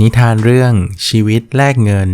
นิทานเรื่องชีวิตแลกเงิน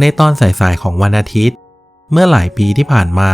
ในตอนสายๆของวันอาทิตย์ เมื่อหลายปีที่ผ่านมา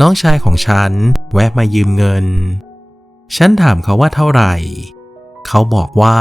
น้องชายของฉันแวะมายืมเงิน ฉันถามเขาว่าเท่าไหร่ เขาบอกว่า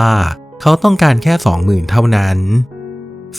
เขาต้องการแค่สองหมื่นเท่านั้น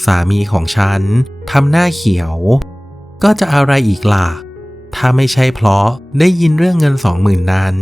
สามีของฉันทำหน้าเขียว ก็จะอะไรอีกล่ะ ถ้าไม่ใช่เพราะได้ยินเรื่องเงินสองหมื่นนั้น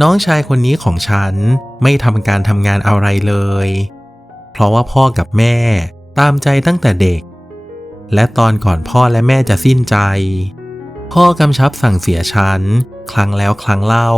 น้องชายคนนี้ของฉัน ไม่ทำการทำงานอะไรเลย เพราะว่าพ่อกับแม่ตามใจตั้งแต่เด็ก และตอนก่อนพ่อและแม่จะสิ้นใจ พ่อกำชับสั่งเสียฉันครั้งแล้วครั้งเล่า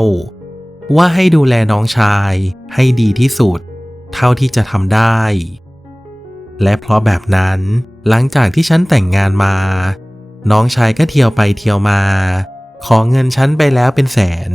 ว่าให้ดูแลน้องชายให้ดีที่สุด เท่าที่จะทำได้ และเพราะแบบนั้นหลังจากที่ฉันแต่งงานมา น้องชายก็เที่ยวไปเที่ยวมา ขอเงินฉันไปแล้วเป็นแสน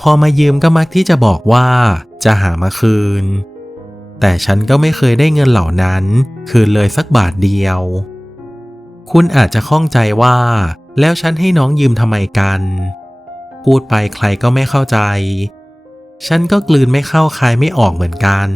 พอมายืมก็มักที่จะบอกว่าจะหามาคืน แต่ฉันก็ไม่เคยได้เงินเหล่านั้น คืนเลยสักบาทเดียว คุณอาจจะข้องใจว่า แล้วฉันให้น้องยืมทำไมกัน พูดไปใครก็ไม่เข้าใจ ฉันก็กลืนไม่เข้าคายไม่ออกเหมือนกัน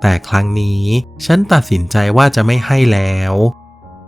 แต่ครั้งนี้ฉันตัดสินใจว่าจะไม่ให้แล้ว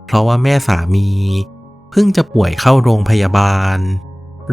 เพราะว่าแม่สามีเพิ่งจะป่วยเข้าโรงพยาบาล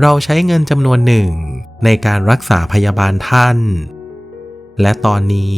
เราใช้เงินจำนวนหนึ่ง ในการรักษาพยาบาลท่าน และตอนนี้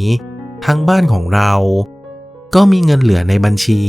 ทั้งบ้านของเรา ก็มีเงินเหลือในบัญชี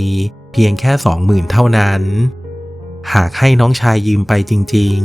เพียงแค่สองหมื่นเท่านั้น หากให้น้องชายยืมไปจริง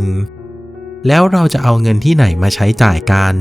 ๆ แล้วเราจะเอาเงินที่ไหนมาใช้จ่ายกัน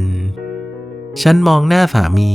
ฉันมองหน้าสามี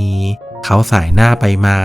เขาสายหน้าไปมา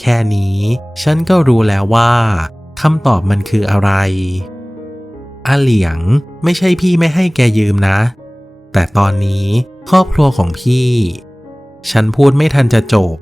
แค่นี้ฉันก็รู้แล้วว่าคำตอบมันคืออะไรอาเหลียงไม่ใช่พี่ไม่ให้แกยืมนะ แต่ตอนนี้ครอบครัวของพี่ ฉันพูดไม่ทันจะจบ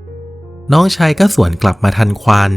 น้องชายก็สวนกลับมาทันควัน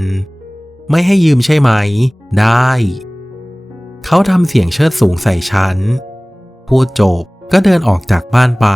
ไม่ให้ยืมใช่ไหม ได้ เขาทำเสียงเชิดสูงใส่ฉัน พูดจบก็เดินออกจากบ้านไป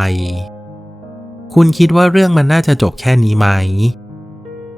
คุณคิดว่าเรื่องมันน่าจะจบแค่นี้ไหม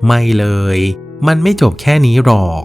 ไม่เลย มันไม่จบแค่นี้หรอก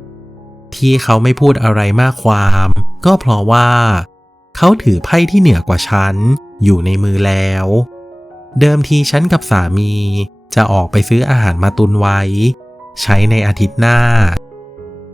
ที่เขาไม่พูดอะไรมากความ ก็เพราะว่า เขาถือไพ่ที่เหนือกว่าฉัน อยู่ในมือแล้ว เดิมทีฉันกับสามีจะออกไปซื้ออาหารมาตุนไว้ ใช้ในอาทิตย์หน้า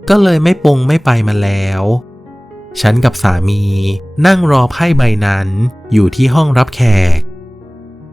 ก็เลยไม่ปงไม่ไปมาแล้ว ฉันกับสามีนั่งรอไพ่ใบนั้นอยู่ที่ห้องรับแขก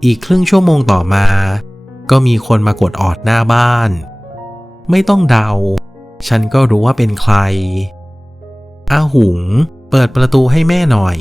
อีกครึ่งชั่วโมงต่อมา ก็มีคนมากดออดหน้าบ้าน ไม่ต้องเดา ฉันก็รู้ว่าเป็นใครอาหุงเปิดประตูให้แม่หน่อย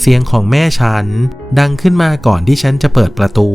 เสียงของแม่ฉันดังขึ้นมาก่อนที่ฉันจะเปิดประตู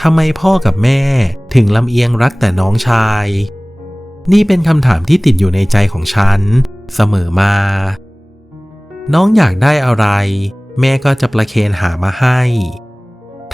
ทำไมพ่อกับแม่ถึงลำเอียงรักแต่น้องชาย นี่เป็นคำถามที่ติดอยู่ในใจของฉัน เสมอมา น้องอยากได้อะไร แม่ก็จะประเคนหามาให้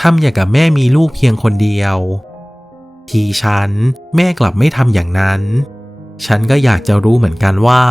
ทำอย่างกับแม่มีลูกเพียงคนเดียว ทีฉันแม่กลับไม่ทำอย่างนั้น ฉันก็อยากจะรู้เหมือนกันว่า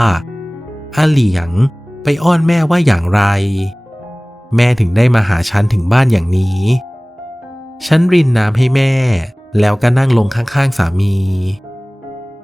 อาเหลียง ไปอ้อนแม่ว่าอย่างไร แม่ถึงได้มาหาฉันถึงบ้านอย่างนี้ ฉันรินน้ำให้แม่ แล้วก็นั่งลงข้างๆสามี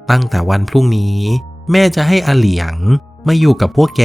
ตั้งแต่วันพรุ่งนี้ แม่จะให้อาเหลียงมาอยู่กับพวกแก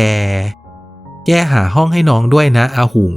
แกหาห้องให้น้องด้วยนะอาหุง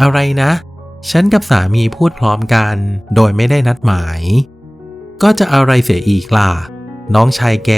อะไรนะ ฉันกับสามีพูดพร้อมกันโดยไม่ได้นัดหมาย ก็จะอะไรเสียอีกล่ะ น้องชายแก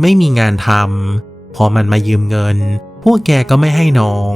ไม่มีงานทำ พอมันมายืมเงิน พวกแกก็ไม่ให้น้อง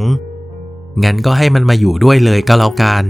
งั้นก็ให้มันมาอยู่ด้วยเลยก็แล้วกัน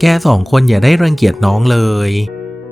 แกสองคนอย่าได้รังเกียจน้องเลย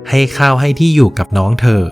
ให้ข้าวให้ที่อยู่กับน้องเถอะ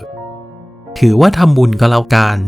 ถือว่าทำบุญก็แล้วกัน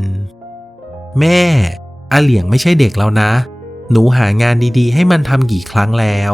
แม่อาเหลียงไม่ใช่เด็กแล้วนะ หนูหางานดีๆ ให้มันทำกี่ครั้งแล้ว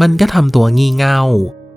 มันก็ทำตัวงี่เง่า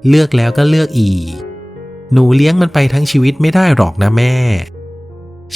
เลือกแล้วก็เลือกอีก หนูเลี้ยงมันไปทั้งชีวิตไม่ได้หรอกนะแม่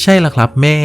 ใช่ละครับแม่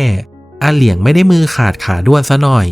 อาเหลียงไม่ได้มือขาดขาด้วนซะหน่อย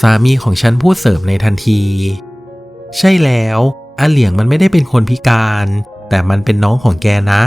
สามีของฉันพูดเสริมในทันที ใช่แล้วอาเหลียงมันไม่ได้เป็นคนพิการ แต่มันเป็นน้องของแกนะ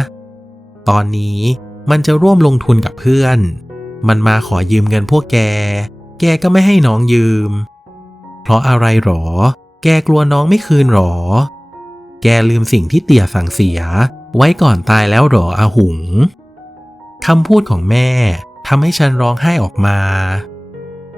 ตอนนี้มันจะร่วมลงทุนกับเพื่อน มันมาขอยืมเงินพวกแก แกก็ไม่ให้น้องยืม เพราะอะไรหรอ แกกลัวน้องไม่คืนหรอ แกลืมสิ่งที่เตี่ยสั่งเสีย ไว้ก่อนตายแล้วหรออาหุงคำพูดของแม่ ทำให้ฉันร้องไห้ออกมา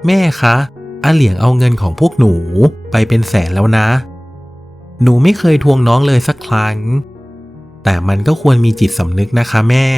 แม่คะอาเหลียงเอาเงินของพวกหนูไปเป็นแสนแล้วนะ หนูไม่เคยทวงน้องเลยสักครั้ง แต่มันก็ควรมีจิตสำนึกนะคะแม่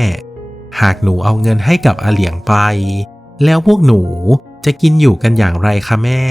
หากหนูเอาเงินให้กับอาเหลียงไป แล้วพวกหนูจะกินอยู่กันอย่างไรคะแม่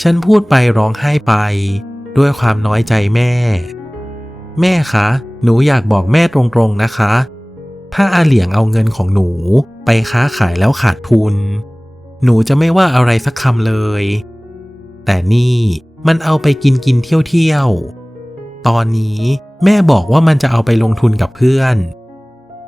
ฉันพูดไปร้องไห้ไป ด้วยความน้อยใจแม่ แม่คะ หนูอยากบอกแม่ตรงๆนะคะ ถ้าอาเหลียงเอาเงินของหนูไปค้าขายแล้วขาดทุน หนูจะไม่ว่าอะไรสักคำเลย แต่นี่มันเอาไปกินกินเที่ยวเที่ยว ตอนนี้แม่บอกว่ามันจะเอาไปลงทุนกับเพื่อน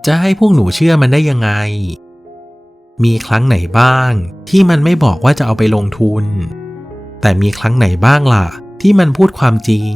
จะให้พวกหนูเชื่อมันได้ยังไง มีครั้งไหนบ้าง ที่มันไม่บอกว่าจะเอาไปลงทุน แต่มีครั้งไหนบ้างล่ะ ที่มันพูดความจริง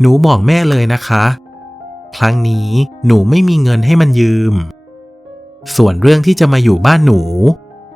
หนูบอกแม่เลยนะคะ ครั้งนี้หนูไม่มีเงินให้มันยืม ส่วนเรื่องที่จะมาอยู่บ้านหนู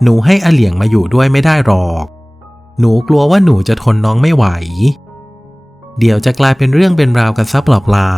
หนูให้อเหลียงมาอยู่ด้วยไม่ได้หรอก หนูกลัวว่าหนูจะทนน้องไม่ไหว เดี๋ยวจะกลายเป็นเรื่องเป็นราวกันซะเปล่า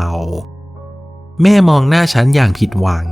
ๆแม่มองหน้าฉันอย่างผิดหวัง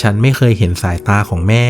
ฉันไม่เคยเห็นสายตาของแม่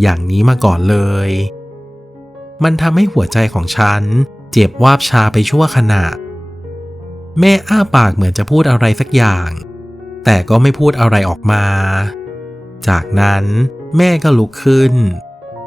อย่างนี้มาก่อนเลย มันทำให้หัวใจของฉัน เจ็บวาบชาไปชั่วขณะแม่อ้าปากเหมือนจะพูดอะไรสักอย่าง แต่ก็ไม่พูดอะไรออกมา จากนั้นแม่ก็ลุกขึ้น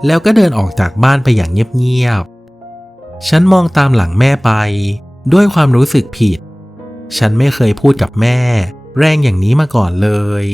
แล้วก็เดินออกจากบ้านไปอย่างเงียบๆ ฉันมองตามหลังแม่ไป ด้วยความรู้สึกผิด ฉันไม่เคยพูดกับแม่ แรงอย่างนี้มาก่อนเลย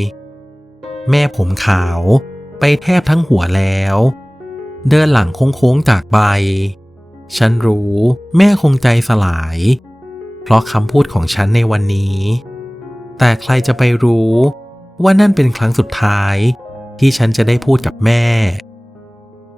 แม่ผมขาวไปแทบทั้งหัวแล้ว เดินหลังโค้งๆจากไป ฉันรู้แม่คงใจสลาย เพราะคำพูดของฉันในวันนี้ แต่ใครจะไปรู้ ว่านั่นเป็นครั้งสุดท้าย ที่ฉันจะได้พูดกับแม่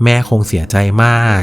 แม่คงเสียใจมาก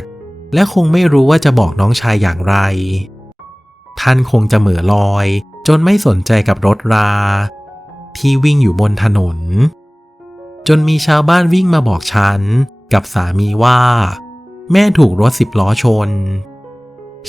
และคงไม่รู้ว่าจะบอกน้องชายอย่างไร ท่านคงจะเหม่อลอย จนไม่สนใจกับรถรา ที่วิ่งอยู่บนถนน จนมีชาวบ้านวิ่งมาบอกฉัน กับสามีว่า แม่ถูกรถสิบล้อชน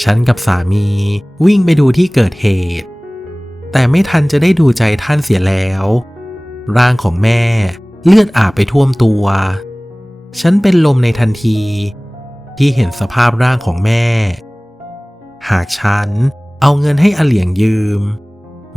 ฉันกับสามีวิ่งไปดูที่เกิดเหตุ แต่ไม่ทันจะได้ดูใจท่านเสียแล้ว ร่างของแม่เลือดอาบไปท่วมตัว ฉันเป็นลมในทันที ที่เห็นสภาพร่างของแม่ หากฉันเอาเงินให้อเหลียงยืม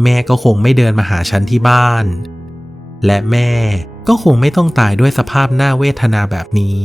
แม่ก็คงไม่เดินมาหาฉันที่บ้าน และแม่ก็คงไม่ต้องตายด้วยสภาพหน่าเวทนาแบบนี้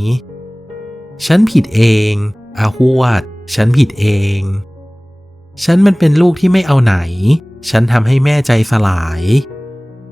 ฉันผิดเอง อาหวด ฉันผิดเอง ฉันมันเป็นลูกที่ไม่เอาไหน ฉันทำให้แม่ใจสลาย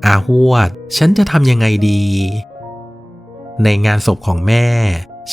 อาหวด ฉันจะทำยังไงดี ในงานศพของแม่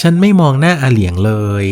ฉันไม่มองหน้าอาเหลียงเลย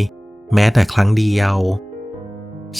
แม้แต่ครั้งเดียว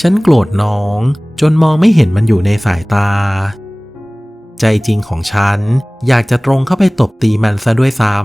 ฉันโกรธน้องจนมองไม่เห็นมันอยู่ในสายตา ใจจริงของฉันอยากจะตรงเข้าไปตบตีมันซะด้วยซ้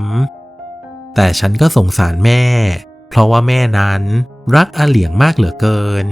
ำ แต่ฉันก็สงสารแม่ เพราะว่าแม่นั้นรักอาเหลียงมากเหลือเกิน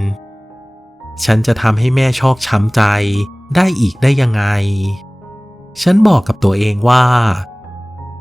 ฉันจะทำให้แม่ชอกช้ำใจได้อีกได้ยังไง ฉันบอกกับตัวเองว่า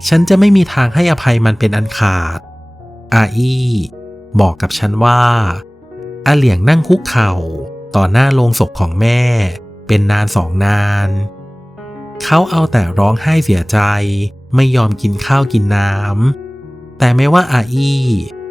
ฉันจะไม่มีทางให้อภัยมันเป็นอันขาด อาอี้บอกกับฉันว่าอาเหลียงนั่งคุกเข่าต่อหน้าโลงศพของแม่ เป็นนานสองนาน เขาเอาแต่ร้องไห้เสียใจไม่ยอมกินข้าวกินน้ำแต่ไม่ว่าอาอี้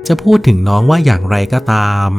จะพูดถึงน้องว่าอย่างไรก็ตาม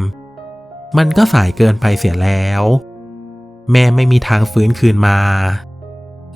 มันก็สายเกินไปเสียแล้ว แม่ไม่มีทางฟื้นคืนมา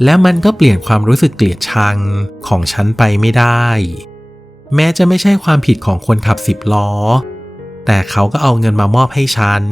และมันก็เปลี่ยนความรู้สึกเกลียดชังของฉันไปไม่ได้ แม้จะไม่ใช่ความผิดของคนขับสิบล้อ แต่เขาก็เอาเงินมามอบให้ฉัน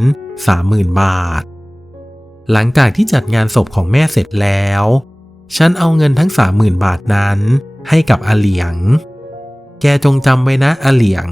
สามหมื่นบาท หลังจากที่จัดงานศพของแม่เสร็จแล้ว ฉันเอาเงินทั้งสามหมื่นบาทนั้นให้กับอาเหลียง แกจงจำไว้นะอาเหลียง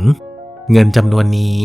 เงินจำนวนนี้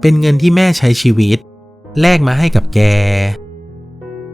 เป็นเงินที่แม่ใช้ชีวิต แลกมาให้กับแก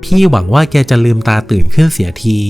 พี่หวังว่าแกจะลืมตาตื่นขึ้นเสียที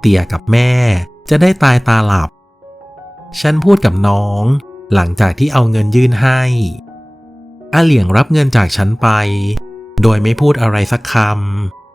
เตี่ยกับแม่จะได้ตายตาหลับ ฉันพูดกับน้อง หลังจากที่เอาเงินยื่นให้อาเหลียงรับเงินจากฉันไป โดยไม่พูดอะไรสักค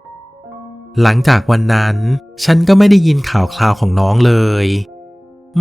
ำ หลังจากวันนั้น ฉันก็ไม่ได้ยินข่าวคราวของน้องเลย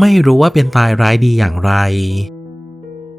ไม่รู้ว่าเป็นตายร้ายดีอย่างไร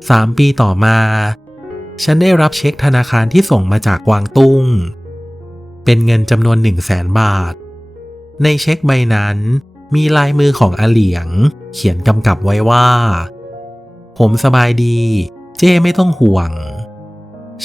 สามปีต่อมา ฉันได้รับเช็คธนาคารที่ส่งมาจากกวางตุ้ง เป็นเงินจำนวนหนึ่งแสนบาท ในเช็คใบนั้นมีลายมือของอาเหลียง เขียนกำกับไว้ว่า ผมสบายดี เจ้ไม่ต้องห่วง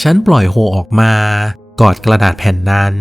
ฉันปล่อยโฮออกมา กอดกระดาษแผ่นนั้น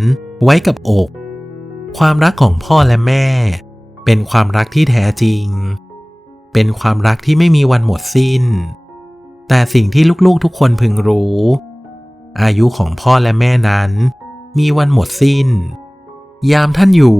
ไว้กับอก ความรักของพ่อและแม่ เป็นความรักที่แท้จริง เป็นความรักที่ไม่มีวันหมดสิ้น แต่สิ่งที่ลูกๆทุกคนพึงรู้ อายุของพ่อและแม่นั้น มีวันหมดสิ้น ยามท่านอยู่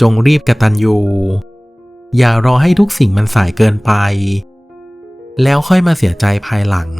จงรีบกระตันยูอย่ารอให้ทุกสิ่งมันสายเกินไป แล้วค่อยมาเสียใจภายหลัง